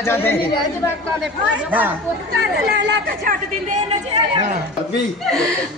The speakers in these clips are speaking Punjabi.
ਆ ਜਾਂਦੇ ਜਵਾਕਾਂ ਦੇ ਹਾਂ। ਘਰ ਲੈ ਲੈ ਕੇ ਛੱਡ ਦਿੰਦੇ ਇਹਨਾਂ ਚ ਹਾਂ। ਵੀ।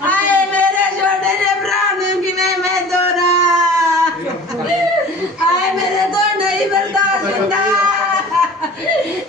ਆਏ ਮੇਰੇ ਛੋਟੇ ਜਿਹੇ ਭਰਾ ਨੂੰ ਕਿਵੇਂ ਮੈਂ ਦੋਰਾ ਆਏ ਮੇਰੇ ਤੋਂ ਨਹੀਂ ਬਰਦਾਸ਼ਤ ਹੁੰਦਾ।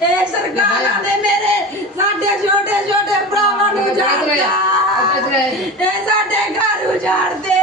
ਇਹ ਸਰਕਾਰਾਂ ਨੇ ਮੇਰੇ ਸਾਡੇ ਛੋਟੇ ਛੋਟੇ ਭਰਾਵਾਂ ਨੂੰ ਇਹ ਸਾਡੇ ਘਰ ਉਜਾੜਦੇ।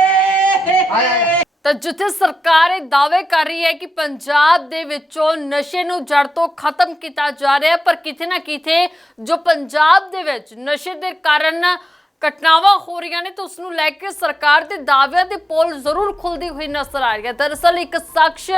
ਤਾਂ ਜਿੱਥੇ ਸਰਕਾਰ ਇਹ ਦਾਅਵੇ ਕਰ ਰਹੀ ਹੈ ਕਿ ਪੰਜਾਬ ਦੇ ਵਿੱਚੋਂ ਨਸ਼ੇ ਨੂੰ ਜੜ ਤੋਂ ਖਤਮ ਕੀਤਾ ਜਾ ਰਿਹਾ ਪਰ ਕਿਤੇ ਨਾ ਕਿਤੇ ਜੋ ਪੰਜਾਬ ਦੇ ਵਿੱਚ ਨਸ਼ੇ ਦੇ ਕਾਰਨ ਘਟਨਾਵਾਂ ਹੋ ਰਹੀਆਂ ਨੇ, ਤਾਂ ਉਸ ਨੂੰ ਲੈ ਕੇ ਸਰਕਾਰ ਦੇ ਦਾਅਵਿਆਂ ਦੇ ਪੋਲ ਜ਼ਰੂਰ ਖੁੱਲਦੀ ਹੋਈ ਨਜ਼ਰ ਆ ਰਹੀ ਹੈ। ਦਰਅਸਲ ਇੱਕ ਸ਼ਖਸ,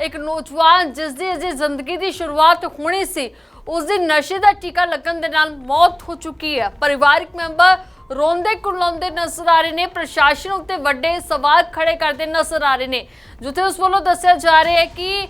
ਇੱਕ ਨੌਜਵਾਨ ਜਿਸ ਦੀ ਅਜੇ ਜ਼ਿੰਦਗੀ ਦੀ ਸ਼ੁਰੂਆਤ ਹੋਣੀ ਸੀ, ਉਸ ਦੀ ਨਸ਼ੇ ਦਾ ਟੀਕਾ ਲੱਗਣ ਦੇ ਨਾਲ ਮੌਤ ਹੋ ਚੁੱਕੀ ਹੈ। ਪਰਿਵਾਰਕ ਮੈਂਬਰ ਰੋਂਦੇ ਕੁਰਲਾਉਂਦੇ ਨਜ਼ਰ ਆ ਰਹੇ ਨੇ, ਪ੍ਰਸ਼ਾਸਨ ਉੱਤੇ ਵੱਡੇ ਸਵਾਲ ਖੜੇ ਕਰਦੇ ਨਜ਼ਰ ਆ ਰਹੇ ਨੇ। ਜਿੱਥੇ ਉਸ ਵੱਲੋਂ ਦੱਸਿਆ ਜਾ ਰਿਹਾ ਹੈ ਕਿ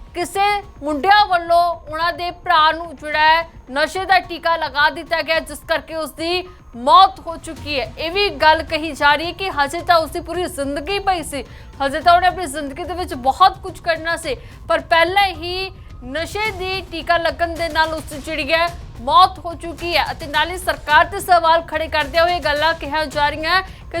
ਕਿਸੇ ਮੁੰਡਿਆਂ ਵੱਲੋਂ ਉਹਨਾਂ ਦੇ ਭਰਾ ਨੂੰ ਜਿਹੜਾ ਹੈ, ਨਸ਼ੇ ਦਾ ਟੀਕਾ ਲਗਾ ਦਿੱਤਾ ਗਿਆ, ਜਿਸ ਕਰਕੇ ਉਸ ਦੀ ਮੌਤ ਹੋ ਚੁੱਕੀ ਹੈ। ਇਹ ਵੀ ਗੱਲ ਕਹੀ ਜਾ ਰਹੀ ਹੈ ਕਿ ਹਜੇ ਤਾਂ ਉਸ ਦੀ ਪੂਰੀ ਜ਼ਿੰਦਗੀ ਪਈ ਸੀ। ਹਜੇ ਤਾਂ ਉਹਨੇ ਆਪਣੀ ਜ਼ਿੰਦਗੀ ਦੇ ਵਿੱਚ ਬਹੁਤ ਕੁਝ ਕਰਨਾ ਸੀ। ਪਰ ਪਹਿਲਾਂ ਹੀ ਨਸ਼ੇ ਦੀ ਟੀਕਾ ਲੱਗਣ ਦੇ ਨਾਲ ਉਸ ਜਿਹੜੀ ਹੈ ਮੌਤ ਹੋ ਚੁੱਕੀ ਹੈ ਅਤੇ ਨਾਲ ਹੀ ਸਰਕਾਰ ਤੇ ਸਵਾਲ ਖੜੇ ਕਰਦੇ ਹੋਏ ਗੱਲਾਂ ਕਿਹਾ ਜਾ ਰਹੀਆਂ ਕਿ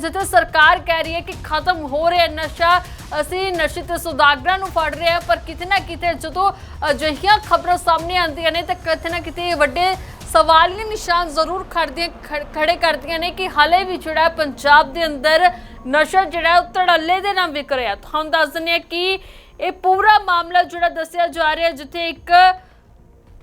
ਜਿੱਥੇ ਸਰਕਾਰ ਕਹਿ ਰਹੀ ਹੈ ਕਿ ਖਤਮ ਹੋ ਰਿਹਾ ਨਸ਼ਾ, ਅਸੀਂ ਨਸ਼ੇ ਤੇ ਸੁਦਾਗਰਾਂ ਨੂੰ ਫੜ ਰਹੇ ਹਾਂ, ਪਰ ਕਿਤੇ ਨਾ ਕਿਤੇ ਜਦੋਂ ਅਜਿਹੀਆਂ ਖਬਰਾਂ ਸਾਹਮਣੇ ਆਉਂਦੀਆਂ ਨੇ ਤਾਂ ਕਿਤੇ ਨਾ ਕਿਤੇ ਇਹ ਵੱਡੇ ਸਵਾਲੀਆ ਨਿਸ਼ਾਨ ਜ਼ਰੂਰ ਖੜਦੇ ਖੜ- ਖੜੇ ਕਰਦੀਆਂ ਨੇ ਕਿ ਹਾਲੇ ਵੀ ਜਿਹੜਾ ਪੰਜਾਬ ਦੇ ਅੰਦਰ ਨਸ਼ਾ ਜਿਹੜਾ ਹੈ ਧੜੱਲੇ ਦੇ ਨਾਲ ਵਿਕ ਰਿਹਾ। ਤੁਹਾਨੂੰ ਦੱਸ ਦਿੰਦੇ ਹਾਂ ਕਿ ਇਹ ਪੂਰਾ ਮਾਮਲਾ ਜਿਹੜਾ ਦੱਸਿਆ ਜਾ ਰਿਹਾ ਜਿੱਥੇ ਇੱਕ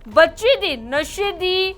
ਬੱਚੇ ਦੀ ਨਸ਼ੇ ਦੀ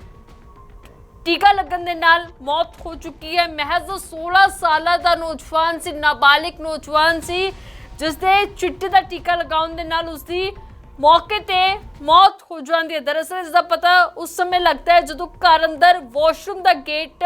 ਟੀਕਾ ਲੱਗਣ ਦੇ ਨਾਲ ਮੌਤ ਹੋ ਚੁੱਕੀ ਹੈ। ਮਹਿਜ਼ 16 ਸਾਲਾਂ ਦਾ ਨੌਜਵਾਨ ਸੀ, ਨਾਬਾਲਿਗ ਨੌਜਵਾਨ ਸੀ ਜਿਸ ਦੇ ਚਿੱਟੇ ਦਾ ਟੀਕਾ ਲਗਾਉਣ ਦੇ ਨਾਲ ਉਸ ਦੀ ਮੌਕੇ ਤੇ ਮੌਤ ਹੋ ਜਾਂਦੀ ਹੈ। ਦਰਅਸਲ ਇਸ ਦਾ ਪਤਾ ਉਸ ਸਮੇਂ ਲੱਗਦਾ ਹੈ ਜਦੋਂ ਘਰ ਅੰਦਰ ਵਾਸ਼ਰੂਮ ਦਾ ਗੇਟ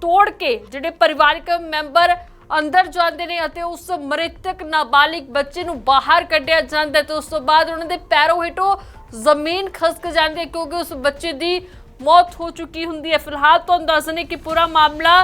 ਤੋੜ ਕੇ ਜਿਹੜੇ ਪਰਿਵਾਰਕ ਮੈਂਬਰ ਅੰਦਰ ਜਾਂਦੇ ਨੇ ਅਤੇ ਉਸ ਮ੍ਰਿਤਕ ਨਾਬਾਲਿਗ ਬੱਚੇ ਨੂੰ ਬਾਹਰ ਕੱਢਿਆ ਜਾਂਦਾ ਹੈ ਤੇ ਉਸ ਤੋਂ ਬਾਅਦ ਉਹਨਾਂ ਦੇ ਪੈਰੋਂ ਹੇਠੋਂ ਜ਼ਮੀਨ ਖਸਕ ਜਾਂਦੀ ਹੈ ਕਿਉਂਕਿ ਉਸ ਬੱਚੇ ਦੀ ਮੌਤ ਹੋ ਚੁੱਕੀ ਹੁੰਦੀ ਹੈ। ਫਿਲਹਾਲ ਤੁਹਾਨੂੰ ਦੱਸ ਦਿੰਦੇ ਕਿ ਪੂਰਾ ਮਾਮਲਾ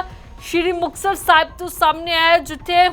ਸ਼੍ਰੀ ਮੁਕਤਸਰ ਸਾਹਿਬ ਤੋਂ ਸਾਹਮਣੇ ਆਇਆ ਜਿੱਥੇ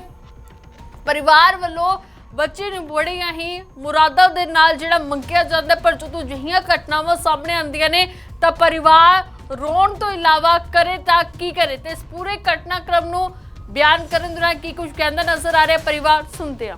ਪਰਿਵਾਰ ਵੱਲੋਂ ਬੱਚੇ ਨੂੰ ਬੜੀਆਂ ਹੀ ਮੁਰਾਦਾਂ ਦੇ ਨਾਲ ਜਿਹੜਾ ਮੰਗਿਆ ਜਾਂਦਾ ਪਰ ਜਦੋਂ ਅਜਿਹੀਆਂ ਘਟਨਾਵਾਂ ਸਾਹਮਣੇ ਆਉਂਦੀਆਂ ਨੇ ਤਾਂ ਪਰਿਵਾਰ ਰੋਣ ਤੋਂ ਇਲਾਵਾ ਕਰੇ ਤਾਂ ਕੀ ਕਰੇ? ਤੇ ਇਸ ਪੂਰੇ ਘਟਨਾਕ੍ਰਮ ਨੂੰ ਬਿਆਨ ਕਰਨ ਦੌਰਾਨ ਕੀ ਕੁਝ ਕਹਿੰਦਾ ਨਜ਼ਰ ਆ ਰਿਹਾ ਪਰਿਵਾਰ ਸੁਣਦੇ ਆ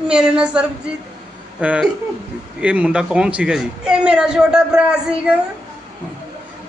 ਮੇਰੇ ਨਾਲ ਸਰਬਜੀਤ ਅਹ ਇਹ ਮੁੰਡਾ ਕੌਣ ਸੀਗਾ ਜੀ? ਇਹ ਮੇਰਾ ਛੋਟਾ ਭਰਾ ਸੀਗਾ।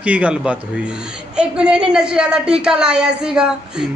ਕੀ ਗੱਲਬਾਤ ਹੋਈ? ਹੈ ਜੀ ਇੱਕ ਨੇ ਇਹਨੇ ਨਸ਼ੇ ਵਾਲਾ ਟੀਕਾ ਲਾਇਆ ਸੀਗਾ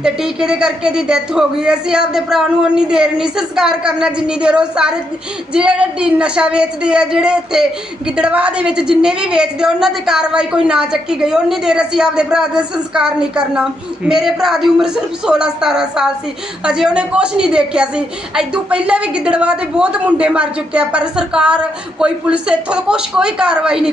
ਤੇ ਟੀਕੇ ਦੇ ਕਰਕੇ ਦੀ ਡੈਥ ਹੋ ਗਈ। ਅਸੀਂ ਆਪਦੇ ਭਰਾ ਨੂੰ ਉਨੀ ਦੇਰ ਨਹੀਂ ਸੰਸਕਾਰ ਕਰਨਾ ਜਿੰਨੀ ਦੇਰ ਉਹ ਸਾਰੇ ਜਿਹੜੇ ਟੀ ਨਸ਼ਾ ਵੇਚਦੇ ਆ ਜਿਹੜੇ ਇੱਥੇ ਗਿੱਦੜਵਾ ਦੇ ਵਿੱਚ ਜਿੰਨੇ ਵੀ ਵੇਚਦੇ ਆ, ਉਹਨਾਂ ਤੇ ਕਾਰਵਾਈ ਕੋਈ ਨਾ ਚੱਕੀ ਗਈ। ਉਨੀ ਦੇਰ ਅਸੀਂ ਆਪਦੇ ਭਰਾ ਦਾ ਸੰਸਕਾਰ ਨਹੀਂ ਕਰਨਾ। ਮੇਰੇ ਭਰਾ ਦੀ ਉਮਰ ਸਿਰਫ 16 17 ਸਾਲ ਸੀ। ਅਜੇ ਉਹਨੇ ਕੁਝ ਨਹੀਂ ਦੇਖਿਆ ਸੀ। ਐਦੋਂ ਪਹਿਲਾਂ ਵੀ ਗਿੱਦੜਵਾ ਦੇ ਬਹੁਤ ਮੁੰਡੇ ਮਰ ਚੁੱਕੇ ਆ ਪਰ ਸਰਕਾਰ ਕੋਈ ਪੁਲਿਸ ਇੱਥੋਂ ਕੁਝ ਕੋਈ ਕਾਰਵਾਈ ਨਹੀਂ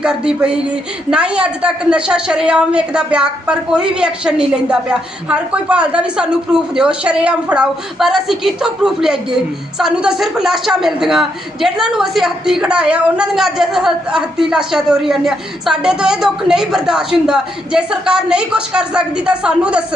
ਕਰਦੀ ਪਈਗੀ ਨਾ ਹੀ ਅੱਜ ਤੱਕ ਨਸ਼ਾ ਸ਼ਰੇਆਮ ਵੇਖਦਾ ਪਿਆ ਪਰ ਕੋਈ ਵੀ ਐਕਸ਼ਨ ਨਹੀਂ ਲੈਂਦਾ ਪਿਆ। ਹਰ ਕੋਈ ਭਾਲਦਾ ਵੀ ਸਾਨੂੰ ਪ੍ਰੂਫ ਦਿਓ ਸ਼ਰੇਆਮ ਫੜਾਓ ਪਰ ਅਸੀਂ ਕਿੱਥੋਂ ਪ੍ਰੂਫ ਲਿਆਈਏ? ਸਾਨੂੰ ਤਾਂ ਸਿਰਫ ਲਾਸ਼ਾਂ ਮਿਲਦੀਆਂ। ਜਿਹਨਾਂ ਨੂੰ ਅਸੀਂ ਹੱਥੀ ਕਢਾਇਆ ਉਹਨਾਂ ਦੀਆਂ ਅੱਜ ਅਸੀਂ ਹੱਥੀ ਲਾਸ਼ਾਂ ਤੋਰੀ ਜਾਂਦੇ ਹਾਂ। ਸਾਡੇ ਤੋਂ ਇਹ ਦੁੱਖ ਨਹੀਂ ਬਰਦਾਸ਼ਤ ਹੁੰਦਾ। ਜੇ ਸਰਕਾਰ ਨਹੀਂ ਕੁਝ ਕਰ ਸਕਦੀ ਤਾਂ ਸਾਨੂੰ ਦੱਸ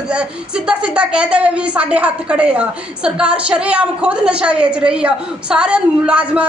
ਸਿੱਧਾ ਸਿੱਧਾ ਕਹਿ ਦੇਵੇ ਵੀ ਸਾਡੇ ਹੱਥ ਖੜੇ ਆ। ਸਰਕਾਰ ਸ਼ਰੇਆਮ ਖੁਦ ਨਸ਼ਾ ਵੇਚ ਰਹੀ ਆ। ਸਾਰੇ ਮੁਲਾਜ਼ਮਾਂ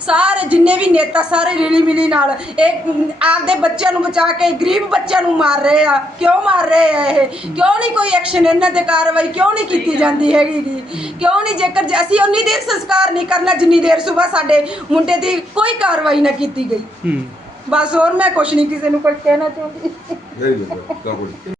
ਸਾਰੇ ਜਿੰਨੇ ਵੀ ਨੇਤਾ ਸਾਰੇ ਰਲੀ ਮਿਲੀ ਨਾਲ ਇਹ ਆਪਦੇ ਬੱਚਿਆਂ ਨੂੰ ਬਚਾ ਕੇ ਗਰੀਬ ਬੱਚਿਆਂ ਨੂੰ ਮਾਰ ਰਹੇ ਆ? ਕਿਉਂ ਮਾਰ ਰਹੇ ਆ ਇਹ? ਕਿਉਂ ਨਹੀਂ ਕੋਈ ਐਕਸ਼ਨ ਇਹਨਾਂ ਤੇ ਕਾਰਵਾਈ? ਕਿਉਂ ਨਹੀਂ ਕੀਤੀ ਜਾਂਦੀ ਹੈਗੀ ਗੀ? ਕਿਉਂ ਨਹੀਂ ਜੇਕਰ ਜੇ ਅਸੀਂ ਉਨੀ ਦੇਰ ਸੰਸਕਾਰ ਨਹੀਂ ਕਰਨਾ ਜਿੰਨੀ ਦੇਰ ਸਵੇਰ ਸਾਡੇ ਮੁੰਡੇ ਦੀ ਕੋਈ ਕਾਰਵਾਈ ਨਾ ਕੀਤੀ ਗਈ। ਹੂੰ। ਬਸ ਹੋਰ ਮੈਂ ਕੁਛ ਨਹੀਂ ਕਿਸੇ ਨੂੰ ਕੁਝ ਕਹਿਣਾ ਚਾਹੁੰਦੀ।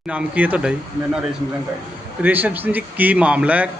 ਨਾਮ ਕੀ ਹੈ ਤੁਹਾਡਾ ਜੀ? ਮੇਰਾ ਨਾਮ ਰੇਸ਼ਮ ਸਿੰਘ ਹੈ। ਰੇਸ਼ਮ ਸਿੰਘ ਜੀ ਕੀ ਮਾਮਲਾ ਹੈ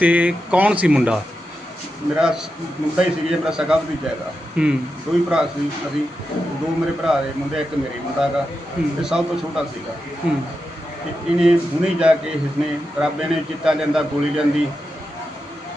ਤੇ ਕੌਣ ਸੀ ਮੁੰਡਾ? ਮੇਰਾ ਸ- ਮੁੰਡਾ ਹੀ ਸੀ ਜੀ ਮੇਰਾ ਸਗਾ ਭਤੀਜਾ ਹੈਗਾ। ਹੂੰ। ਦੋ ਹੀ ਭਰਾ ਸੀ ਅਸੀਂ ਦੋ ਮੇਰੇ ਭਰਾ ਦੇ ਮੁੰਡੇ ਇੱਕ ਮੇਰੇ ਮੁੰਡਾ ਹੈਗਾ ਹੂੰ। ਤੇ ਸਭ ਤੋਂ ਛੋਟਾ ਸੀਗਾ। ਹੂੰ। ਤੇ ਇਹਨੇ ਹੁਣੇ ਜਾ ਕੇ ਇਸਨੇ ਰੱਬੇ ਨੇ ਚਿੱਟਾ ਲੈਂਦਾ ਗੋਲੀ ਲੈਂਦੀ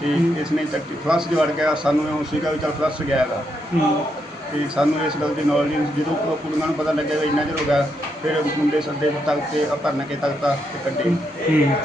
ਤੇ ਇਸਨੇ ਚੱਕੀ ਫਲਸ ਜਵੜ ਗਿਆ ਸਾਨੂੰ ਇਹ ਸੀਗਾ ਵੀ ਚੱਲ ਫਲਸ ਗਿਆ ਹੈਗਾ। ਹੂੰ। ਤੇ ਸਾਨੂੰ ਇਸ ਗੱਲ ਦੀ ਨੌਲੇਜ ਨਹੀਂ ਸੀ। ਜਦੋਂ ਉਹ ਕੁੜੀਆਂ ਨੂੰ ਪਤਾ ਲੱਗਿਆ ਵੀ ਇੰਨਾ ਚਿਰ ਹੋ ਗਿਆ ਫਿਰ ਮੁੰਡੇ ਸੱਦੇ ਤੱਕ ਤੇ ਆ ਭਰਨ ਕੇ ਤੱਕਤਾ ਤੇ ਕੱਢੇ। ਹੂੰ।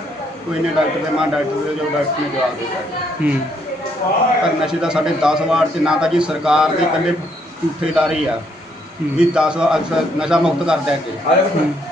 ਕੋਈ ਨੇ ਡਾਕਟਰ ਦੇ ਮਾਂ ਡਾਕਟਰ ਦੇ ਜੋ ਡਾਕਟਰ ਨੇ ਜਵਾਬ ਦਿੱਤਾ। ਹੂੰ। ਪਰ ਨਸ਼ੇ ਦਾ ਸਾਡੇ 10 ਵਾਰਡ 'ਚ ਨਾ ਤਾਂ ਜੀ ਸਰਕਾਰ ਦੇ ਇਕੱਲੇ ਝੂਠੇ ਲਾ ਰਹੀ ਆ। ਵੀ 10 ਵਾਰ ਅਕਸਰ ਨਸ਼ਾ ਮੁਕਤ ਕਰ ਦਿਆਂਗੇ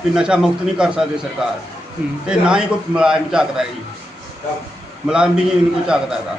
ਵੀ ਨਸ਼ਾ ਮੁਕਤ ਨਹੀਂ ਕਰ ਸਕਦੀ ਸਰਕਾਰ। ਤੇ ਨਾ ਹੀ ਕੋਈ ਮੁਲਾਜ਼ਮ ਝਾਕਦਾ ਹੈ ਜੀ। ਮੁਲਾਜ਼ਮ ਵੀ ਨਹੀਂ ਕੋਈ ਝਾਕਦਾ ਹੈਗਾ।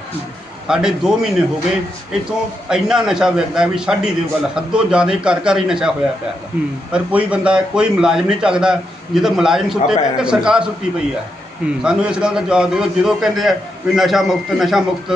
ਸਾਡੇ 2 ਮਹੀਨੇ ਹੋ ਗਏ ਇੱਥੋਂ ਇੰਨਾ ਨਸ਼ਾ ਵਿਕਦਾ ਵੀ ਛੱਡ ਹੀ ਦਿਓ ਗੱਲ ਹੱਦੋਂ ਜ਼ਿਆਦਾ ਘਰ ਘਰ ਹੀ ਨਸ਼ਾ ਹੋਇਆ ਪਿਆ। ਹੂੰ। ਪਰ ਕੋਈ ਬੰਦਾ ਕੋਈ ਮੁਲਾਜ਼ਮ ਨਹੀਂ ਚੱਕਦਾ ਜਦੋਂ ਮੁਲਾਜ਼ਮ ਸੁੱਤੇ ਪਏ ਤੇ ਸਰਕਾਰ ਸੁੱਤੀ ਪਈ ਆ। ਹੂੰ। ਸਾਨੂੰ ਇਸ ਗੱਲ ਦਾ ਜਵਾਬ ਦਿਓ ਜਦੋਂ ਕਹਿੰਦੇ ਆ ਵੀ ਨਸ਼ਾ ਮੁਕਤ ਨਸ਼ਾ ਮੁਕਤ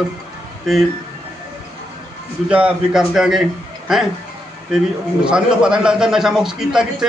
ਤੇ ਦੂਜਾ ਵੀ ਕਰ ਦਿਆਂਗੇ ਹੈ? ਤੇ ਵੀ ਸਾਨੂੰ ਤਾਂ ਪਤਾ ਨਹੀਂ ਲੱਗਦਾ ਨਸ਼ਾ ਮੁਕਤ ਕੀਤਾ ਕਿੱਥੇ।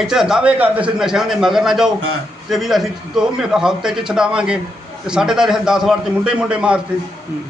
ਇੱਥੇ ਦਾਅਵੇ ਕਰਦੇ ਸੀ ਨਸ਼ਿਆਂ ਦੇ ਮਗਰ ਨਾ ਜਾਓ। ਤੇ ਵੀ ਅਸੀਂ ਦੋ ਮਹੀਨੇ ਹਫ਼ਤੇ ਚ ਛਡਾਵਾਂਗੇ। ਤੇ ਸਾਡੇ ਤਾਂ 10 ਵਾਰ ਚ ਮੁੰਡੇ ਮੁੰਡੇ ਮਾਰਤੇ।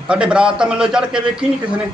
ਸਾਡੇ ਬਰਾਤ ਤਾਂ ਮਤਲਬ ਚੜ ਕੇ ਵੇਖੀ ਨਹੀਂ ਕਿਸੇ ਨੇ।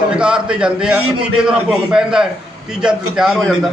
ਸਰਕਾਰ ਤੇ ਜਾਂਦੇ ਆ ਤੀਜੇ ਦਿਨ ਭੁੱਖ ਪੈਂਦਾ ਤੀਜਾ ਤਿਆਰ ਹੋ ਜਾਂਦਾ।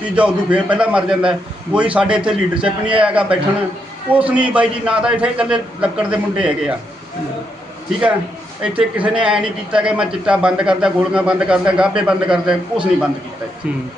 ਤੀਜਾ ਉਦੋਂ ਫੇਰ ਪਹਿਲਾਂ ਮਰ ਜਾਂਦਾ। ਕੋਈ ਸਾਡੇ ਇੱਥੇ ਲੀਡਰਸ਼ਿਪ ਨਹੀਂ ਆਇਆਗਾ ਬੈਠਣ। ਉਸ ਨਹੀਂ ਬਾਈ ਜੀ ਨਾ ਤਾਂ ਇੱਥੇ ਇਕੱਲੇ ਲੱਕੜ ਦੇ ਮੁੰਡੇ ਹੈਗੇ ਆ। ਠੀਕ ਹੈ? ਇੱਥੇ ਕਿਸੇ ਨੇ ਐ ਨਹੀਂ ਕੀਤਾ ਕਿ ਮੈਂ ਚਿੱਟਾ ਬੰਦ ਕਰਦਾ ਗੋਲੀਆਂ ਬੰਦ ਕਰਦਾ ਗਾਬੇ ਬੰਦ ਕਰਦਾ ਕੁਛ ਨਹੀਂ ਬੰਦ ਕੀਤਾ ਹੂੰ।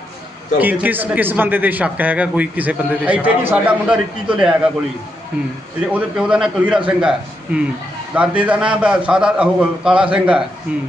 ਕੀ ਕਿਸ ਕਿਸ ਬੰਦੇ ਦੇ ਸ਼ੱਕ ਹੈਗਾ? ਕੋਈ ਕਿਸੇ ਬੰਦੇ ਦੇ ਇੱਥੇ ਸ਼ੱਕ ਜੀ ਸਾਡਾ ਮੁੰਡਾ ਰਿੱਕੀ ਤੋਂ ਲਿਆਗਾ ਗੋਲੀ। ਹੂੰ। ਤੇ ਉਹਦੇ ਪਿਓ ਦਾ ਨਾਂ ਕੁਲਵੀਰਾ ਸਿੰਘ ਹੈ। ਹੂੰ। ਦਾਦੇ ਦਾ ਨਾਂ ਬ- ਸਾਦਾ ਉਹ ਕਾਲਾ ਸਿੰਘ ਹੈ। ਹੂੰ।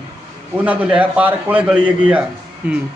ਉਹਨਾਂ ਤੋਂ ਲਿਆ ਪਾਰਕ ਕੋਲੇ ਗਲੀ ਹੈਗੀ ਆ। ਹੂੰ।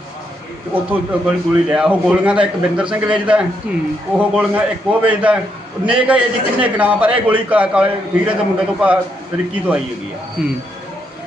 ਤੇ ਉੱਥੋਂ ਗੋਲੀ ਗੋਲੀ ਲਿਆ। ਉਹ ਗੋਲੀਆਂ ਦਾ ਇੱਕ ਬਿੰਦਰ ਸਿੰਘ ਵੇਚਦਾ ਹੈ। ਹੂੰ। ਉਹ ਗੋਲੀਆਂ ਇੱਕ ਉਹ ਵੇਚਦਾ ਹੈ। ਨੇਕ ਹੈ ਜੀ ਕਿੰਨੇ ਗਣਾ ਪਰ ਇਹ ਗੋਲੀ ਕਾ- ਕਾਲੇ ਵੀਰੇ ਦੇ ਮੁੰਡੇ ਤੋਂ ਕਾ- ਰਿੱਕੀ ਤੋਂ ਆਈ ਹੈਗੀ ਆ। ਹੂੰ।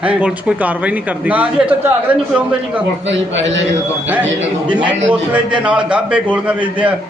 ਹੈ? ਪੁਲਿਸ ਕੋਈ ਕਾਰਵਾਈ ਨਹੀਂ ਕਰਦੀ ਨਾ ਜੀ ਇੱਥੇ ਝਾਕਦੇ ਨਹੀਂ ਕੋਈ ਆਉਂਦੇ ਜੀ ਕਾ ਜੀ ਪਹਿਲੇ ਜਦੋਂ ਤੁਰ ਹੈਂ? ਜਿੰਨੇ ਪੋਸਟ ਵੇਚਦੇ ਨਾਲ ਗਾਬੇ ਗੋਲੀਆਂ ਵੇਚਦੇ ਆ।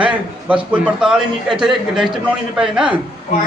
ਹੈ? ਬਸ ਕੋਈ ਪੜਤਾਲ ਹੀ ਨਹੀਂ। ਇੱਥੇ ਜੇ ਲਿਸਟ ਬਣਾਉਣੀ ਨਹੀਂ ਪਈ ਨਾ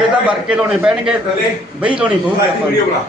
ਇਹ ਤਾਂ ਵਰਕੇ ਕੇ ਲਾਉਣੇ ਪੈਣਗੇ। ਬਈ ਲਾਉਣੀ ਪਊਗੀ ਆਪਾਂ। ਨੂੰ।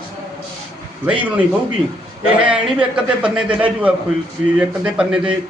ਵਹੀ ਬਣਾਉਣੀ ਪਊਗੀ। ਇਹ ਐ ਨਹੀਂ ਵੀ ਇੱਕ ਅੱਧੇ ਪੰਨੇ ਤੇ ਲੈ ਜੂਗਾ ਕੋਈ ਵੀ ਇੱਕ ਅੱਧੇ ਪੰਨੇ ਤੇ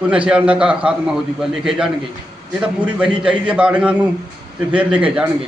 ਕੋਈ ਨਸ਼ਿਆਂ ਦਾ ਖਾ- ਖਾਤਮਾ ਹੋ ਜੂਗਾ ਲਿਖੇ ਜਾਣਗੇ। ਇਹ ਤਾਂ ਪੂਰੀ ਵਹੀ ਚਾਹੀਦੀ ਹੈ ਬਾਣੀਆਂ ਨੂੰ ਤੇ ਫਿਰ ਲਿਖੇ ਜਾਣਗੇ।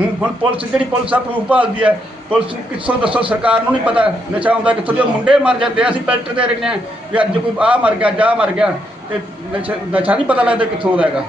ਹੁਣ ਹੁਣ ਪੁਲਿਸ ਜਿਹੜੀ ਪੁਲਿਸ ਆ ਪ੍ਰੂਫ ਭਾਲਦੀ ਹੈ। ਪੁਲਿਸ ਨੂੰ ਕਿੱਥੋਂ ਦੱਸੋ ਸਰਕਾਰ ਨੂੰ ਨਹੀਂ ਪਤਾ ਨਸ਼ਾ ਆਉਂਦਾ ਕਿੱਥੋਂ ਜੋ ਮੁੰਡੇ ਮਰ ਜਾਂਦੇ ਆ, ਅਸੀਂ ਪੈਲਟ ਤੇ ਰਹਿੰਦੇ ਹਾਂ ਵੀ ਅੱਜ ਕੋਈ ਆ ਮਰ ਗਿਆ ਜਾ ਮਰ ਗਿਆ ਤੇ ਨਸ਼ਾ ਨਸ਼ਾ ਨਹੀਂ ਪਤਾ ਲੱਗਦਾ ਕਿੱਥੋਂ ਆਉਂਦਾ ਹੈਗਾ।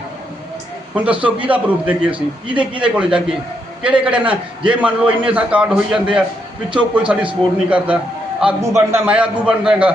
ਹੁਣ ਦੱਸੋ ਕਿਹਦਾ ਪ੍ਰੂਫ ਦੇਗੇ ਅਸੀਂ? ਕਿਹਦੇ ਕਿਹਦੇ ਕੋਲੇ ਜਾਗੇ ਕਿਹੜੇ ਕਿਹੜੇ ਨਾ ਜੇ ਮੰਨ ਲਓ ਇੰਨੇ ਸਾ ਕਾਂਡ ਹੋਈ ਜਾਂਦੇ ਆ ਪਿੱਛੋਂ ਕੋਈ ਸਾਡੀ ਸਪੋਰਟ ਨਹੀਂ ਕਰਦਾ। ਆਗੂ ਬਣਦਾ ਮੈਂ ਆਗੂ ਬਣ ਜਾਗਾ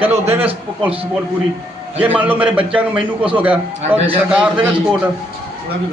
ਚਲੋ ਦੇਵੇ ਸਪ- ਪੁਲਿਸ ਸਪੋਰਟ ਪੂਰੀ। ਜੇ ਮੰਨ ਲਓ ਮੇਰੇ ਬੱਚਿਆਂ ਨੂੰ ਮੈਨੂੰ ਕੁਝ ਹੋ ਗਿਆ ਤਾਂ ਸਰਕਾਰ ਦੇਵੇ ਸਪੋਰਟ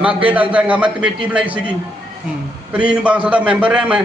ਮੈਂ ਅੱਗੇ ਲੱਗਦਾ ਹੈਗਾ ਮੈਂ ਕਮੇਟੀ ਬਣਾਈ ਸੀਗੀ। ਕਰੀਨ ਬਾਂਸਲ ਦਾ ਮੈਂਬਰ ਰਿਹਾ ਮੈਂ।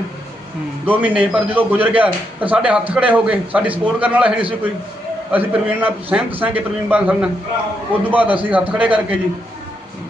2 ਮਹੀਨੇ ਪਰ ਜਦੋਂ ਗੁਜ਼ਰ ਗਿਆ ਤਾਂ ਸਾਡੇ ਹੱਥ ਖੜੇ ਹੋ ਗਏ। ਸਾਡੀ ਸਪੋਰਟ ਕਰਨ ਵਾਲਾ ਹੈ ਨਹੀਂ ਸੀ ਕੋਈ। ਅਸੀਂ ਪ੍ਰਵੀਨ ਨਾਲ ਸਹਿਮਤ ਸਾਂ ਕਿ ਪ੍ਰਵੀਨ ਬਾਂਸਲ ਨਾਲ। ਉਸ ਤੋਂ ਬਾਅਦ ਅਸੀਂ ਹੱਥ ਖੜੇ ਕਰਕੇ ਜੀ।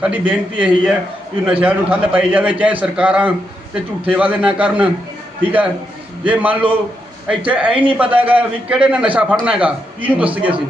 ਸਾਡੀ ਬੇਨਤੀ ਇਹੀ ਹੈ ਕਿ ਨਸ਼ਿਆਂ ਨੂੰ ਠੱਲ ਪਾਈ ਜਾਵੇ ਚਾਹੇ ਸਰਕਾਰਾਂ ਤੇ ਝੂਠੇ ਵਾਅਦੇ ਨਾ ਕਰਨ। ਠੀਕ ਹੈ? ਜੇ ਮੰਨ ਲਓ ਇੱਥੇ ਐ ਨਹੀਂ ਪਤਾ ਹੈਗਾ ਵੀ ਕਿਹੜੇ ਨੇ ਨਸ਼ਾ ਫੜਨਾ ਹੈਗਾ ਕਿਹਨੂੰ ਦੱਸਗੇ ਅਸੀਂ?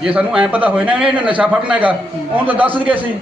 ਜੇ ਸਾਨੂੰ ਐ ਪਤਾ ਹੋਏ ਨਾ ਇਹਨੇ ਨਸ਼ਾ ਫੜਨਾ ਹੈਗਾ ਉਹਨੂੰ ਤਾਂ ਦੱਸ ਦਗੇ ਅਸੀਂ।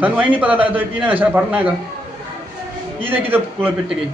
ਸਾਨੂੰ ਐ ਨਹੀਂ ਪਤਾ ਲੱਗਦਾ ਕਿਹਨੇ ਨਸ਼ਾ ਫੜਨਾ ਹੈਗਾ। ਕਿਹਦੇ ਕਿਹਦੇ ਕੋਲੇ ਪਿੱਟ ਗਈ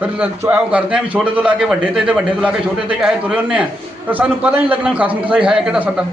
ਫਿਰ ਐਂ ਕਰਦੇ ਆ ਵੀ ਛੋਟੇ ਤੋਂ ਲਾ ਕੇ ਵੱਡੇ ਤੇ ਤੇ ਵੱਡੇ ਤੋਂ ਲਾ ਕੇ ਛੋਟੇ ਤੇ ਐ ਤੁਰੇ ਹੁੰਨੇ ਆ। ਤਾਂ ਸਾਨੂੰ ਪਤਾ ਨਹੀਂ ਲੱਗਣਾ ਖਸਮ ਖਸਾਈ ਹੈ ਕਿਹੜਾ ਸਾਡਾ।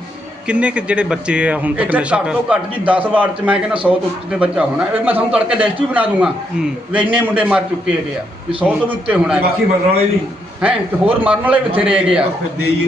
ਕਿੰਨੇ ਕੁ ਜਿਹੜੇ ਬੱਚੇ ਆ ਹੁਣ ਤੱਕ ਇੱਥੇ ਨਸ਼ਾ ਘੱਟ ਕਰ ਤੋਂ ਘੱਟ ਜੀ 10 ਵਾਰ ਚ ਮੈਂ ਕਹਿੰਦਾ 100 ਤੋਂ ਉੱਤੇ ਬੱਚਾ ਹੋਣਾ। ਇਹ ਮੈਂ ਤੁਹਾਨੂੰ ਤੜਕੇ ਲਿਸਟ ਵੀ ਬਣਾ ਦੂੰਗਾ ਹੂੰ। ਵੀ ਇੰਨੇ ਮੁੰਡੇ ਮਰ ਚੁੱਕੇ ਹੈਗੇ ਆ ਵੀ 100 ਤੋਂ ਵੀ ਉੱਤੇ ਹੋਣਾ ਹੈਗਾ। ਬਾਕੀ ਮਰਨ ਵਾਲੇ ਨਹੀਂ ਹੈ ਤੇ ਹੋਰ ਮਰਨ ਵਾਲੇ ਵੀ ਬਥੇਰੇ ਹੈਗੇ ਆ।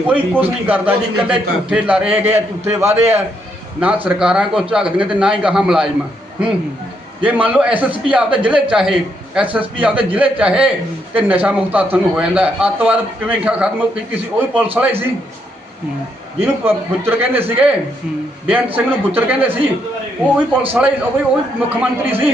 ਕੋਈ ਕੁਝ ਨਹੀਂ ਕਰਦਾ ਜੀ ਇਕੱਲੇ ਝੂਠੇ ਲਾਰੇ ਹੈਗੇ ਆ ਝੂਠੇ ਵਾਦੇ ਆ। ਨਾ ਸਰਕਾਰਾਂ ਕੋ ਝਾਕਦੀਆਂ ਤੇ ਨਾ ਹੀ ਗਾਹਾਂ ਮੁਲਾਜ਼ਮ ਹੂੰ। ਜੇ ਮੰਨ ਲਓ ਐਸਐਸਪੀ ਆਪਦੇ ਜ਼ਿਲ੍ਹੇ 'ਚ ਚਾਹੇ ਐਸਐਸਪੀ ਆਪਦੇ ਜ਼ਿਲ੍ਹੇ 'ਚ ਚਾਹੇ ਤੇ ਨਸ਼ਾ ਮੁਕਤ ਹੱਥ ਨੂੰ ਹੋ ਜਾਂਦਾ। ਹੈ। ਅੱਤਵਾਦ ਕਿਵੇਂ ਖ- ਖਤਮ ਕੀਤੀ ਸੀ ਉਹ ਵੀ ਪੁਲਿਸ ਵਾਲੇ ਸੀ। ਜਿਹਨੂੰ ਪ- ਬੁੱਚਰ ਕਹਿੰਦੇ ਸੀਗੇ ਬੇਅੰਤ ਸਿੰਘ ਨੂੰ ਬੁੱਚਰ ਕਹਿੰਦੇ ਸੀ ਉਹ ਵੀ ਪੁਲਿਸ ਵਾਲੇ ਉਹ ਵੀ ਉਹ ਵੀ ਮੁੱਖ ਮੰਤਰੀ ਸੀ।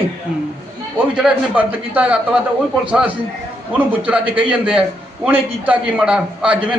ਉਹ ਵੀ ਜਿਹੜਾ ਇਹਨੇ ਬੰਦ ਕੀਤਾ ਅੱਤਵਾਦ ਉਹ ਵੀ ਪੁਲਿਸ ਵਾਲਾ ਸੀ। ਉਹਨੂੰ ਬੁੱਚਰ ਅੱਜ ਕਹੀ ਜਾਂਦੇ ਆ ਉਹਨੇ ਕੀਤਾ ਕੀ ਮਾੜਾ ਅੱਜ ਜਿਵੇਂ